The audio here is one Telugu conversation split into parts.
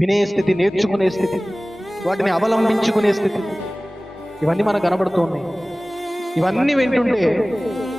వినే స్థితి నేర్చుకునే స్థితి వాటిని అవలంబించుకునే స్థితి. ఇవన్నీ మనకు కనబడుతున్నాయి. ఇవన్నీ వింటుంటే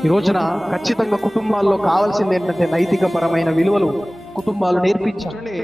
ఈ రోజున ఖచ్చితంగా కుటుంబాల్లో కావాల్సింది ఏంటంటే నైతిక పరమైన విలువలు కుటుంబాలు నేర్పించాలి.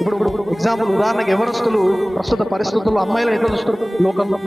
ఇప్పుడు ఇప్పుడు ఎగ్జాంపుల్ ఉదాహరణకు ఎవరస్తులు ప్రస్తుత పరిస్థితుల్లో అమ్మాయిలు ఎట్లా చూస్తారు? లోకంలో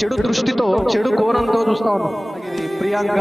చెడు దృష్టితో చెడు కోణంతో చూస్తా ఉన్నాం ఇది ప్రియాంక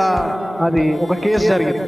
అది ఒక కేసు జరిగింది.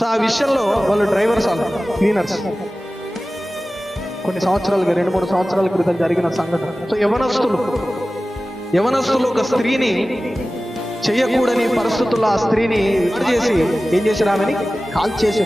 సో ఆ విషయంలో వాళ్ళు డ్రైవర్స్ వాళ్ళు క్లీనర్స్. కొన్ని సంవత్సరాలుగా రెండు మూడు సంవత్సరాల క్రితం జరిగిన సంఘటన. సో యవనస్తులు యవనస్తులు ఒక స్త్రీని చేయకూడని పరిస్థితుల్లో ఆ స్త్రీని చేసి ఏం చేసినామని ఆమెని? కాల్ చేసి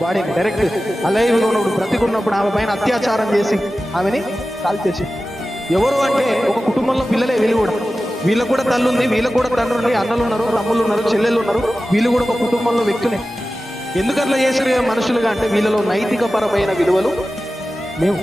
బాడీని డైరెక్ట్ అలైవ్లో ఉన్నప్పుడు బ్రతికున్నప్పుడు ఆమె పైన అత్యాచారం చేసి ఆమెని కాల్ చేసి ఎవరు అంటే ఒక కుటుంబంలో పిల్లలే వీళ్ళు కూడా. వీళ్ళకు కూడా తల్లు ఉంది వీళ్ళకు కూడా తండ్రి ఉంది అన్నలు ఉన్నారు తమ్ముళ్ళు ఉన్నారు చెల్లెళ్ళు ఉన్నారు. వీళ్ళు కూడా ఒక కుటుంబంలో వ్యక్తులే. ఎందుకు అట్లా చేసారు మనుషులుగా అంటే వీళ్ళలో నైతిక పరమైన విలువలు Meu.